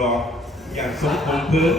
รออย่างสมคงเพิ่ม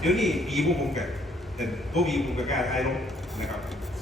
เดี๋ยวนี้มีพวกผมกันแต่พวกมีผมกับการไอ้ลงนะครับ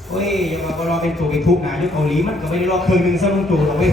เฮ้ยอย่ามาบอกรอเป็นตัวเป็นทุกข์นะที่เกาหลีมันก็ไม่ได้รอครึ่งหนึ่งซะลุงตู่หรอกเว้ย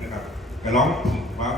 นะครับก็ร้องถีความ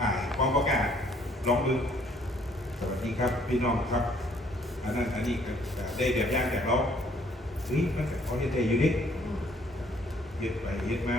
อ่ายความประกาศร้องมือสวัสดีครับพี่น้องครับอันนั้นอันนี้ก็ได้แบบอย่างจากเราเฮ้ยมันก็เขาเฮ็ดได้อยู่ดิเฮ็ดไปเฮ็ดมา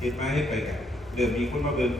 เฮ็ดมาเฮ็ดไปกันเริ่มมีคนมาเบิ่ง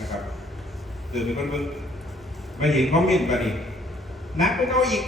นะครับเริ่มมีคนเบิ่งมาเห็นคอมเมนต์บัดนี้นักไปเอาอีก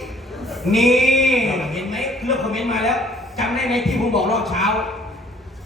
นี่เห็นไหมเรื่องคอมเมนต์มาแล้วจำได้ไหมที่ผมบอกรอบเช้า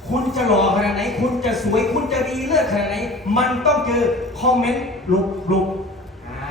คุณจะหล่อขนาดไหน คุณจะสวย คุณจะดีเลิศขนาดไหน มันต้องเจอคอมเมนต์ลุกลุก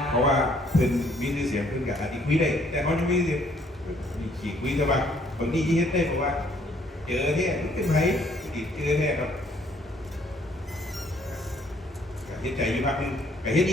เพราะว่าเพิ่นมีชื่อเสียงเพิ่นกับอาจจะคุยได้ แต่เขายังมีเสียงมีขี่คุยแต่ว่าบางทีที่เฮ็ดได้เพราะว่า เจอแท้เป็นไผติดเจอแท้ครับ ก็เฮ็ด